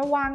ระวัง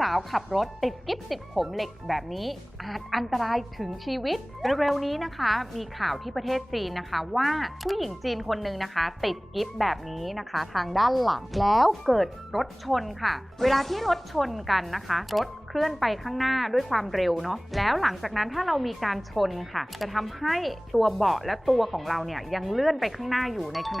สาวๆขับรถติดกิ๊บติดผมเหล็กแบบนี้ อาจอันตรายถึงชีวิต เร็วๆนี้นะคะ มีข่าวที่ประเทศจีนนะคะ ว่าผู้หญิงจีนคนหนึ่งนะคะ ติดกิ๊บแบบนี้นะคะ ทางด้านหลังแล้วเกิดรถชนค่ะ เวลาที่รถชนกันนะคะ รถ เคลื่อนไปข้างหน้าด้วยความเร็วเนาะแล้วหลังจากนั้นถ้าเรามีการชนค่ะ จะทำให้ตัวเบาะและตัวของเราเนี่ยยังเลื่อนไปข้างหน้าอยู่ในขณ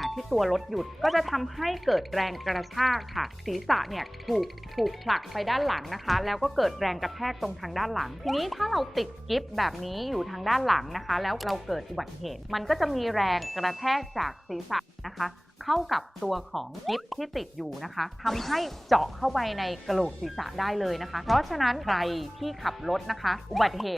ะที่ตัวรถหยุด ก็จะทำให้เกิดแรงกระชากค่ะ ศีรษะเนี่ยถูกถูกผลักไปด้านหลังนะคะ แล้วก็เกิดแรงกระแทกตรงทางด้านหลัง ทีนี้ถ้าเราติดกิฟต์แบบนี้อยู่ทางด้านหลังนะคะ แล้วเราเกิดอุบัติเหตุ มันก็จะมีแรงกระแทกจากศีรษะนะคะ เข้ากับตัวของกิฟที่ติดอยู่นะคะทำให้เจาะเข้าไปในกระโหลกศีรษะได้เลยนะคะ เพราะฉะนั้นใครที่ขับรถนะคะ อุบัติเห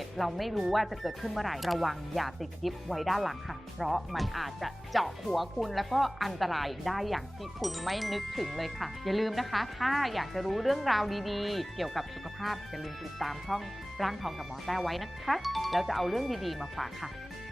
ตุเราไม่รู้ว่าจะเกิดขึ้นเมื่อไหร่ระวังอย่าติดกิฟไว้ด้านหลังค่ะ เพราะมันอาจจะเจาะหัวคุณแล้วก็อันตรายได้อย่างที่คุณไม่นึกถึงเลยค่ะ อย่าลืมนะคะ ถ้าอยากจะรู้เรื่องราวดีๆ เกี่ยวกับสุขภาพอย่าลืมติดตามช่องร่างทองกับหมอแต้ไว้นะคะ แล้วจะเอาเรื่องดีๆมาฝากค่ะ